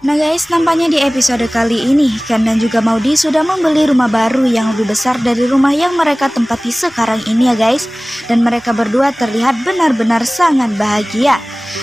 Nah guys, nampaknya di episode kali ini Ken dan juga Maudi sudah membeli rumah baru yang lebih besar dari rumah yang mereka tempati sekarang ini ya guys. Dan mereka berdua terlihat benar-benar sangat bahagia.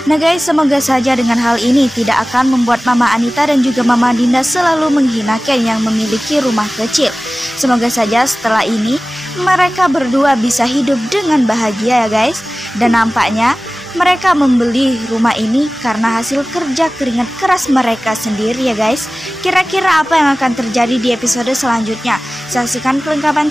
Nah guys, semoga saja dengan hal ini tidak akan membuat Mama Anita dan juga Mama Dinda selalu menghina Ken yang memiliki rumah kecil. Semoga saja setelah ini mereka berdua bisa hidup dengan bahagia ya guys. Dan nampaknya mereka membeli rumah ini karena hasil kerja keringat keras mereka sendiri ya guys. Kira-kira apa yang akan terjadi di episode selanjutnya? Saksikan kelengkapan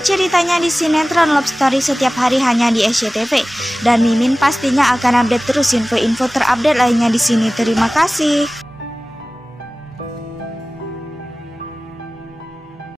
ceritanya di sinetron Love Story setiap hari hanya di SCTV. Dan Mimin pastinya akan update terus info-info terupdate lainnya di sini. Terima kasih.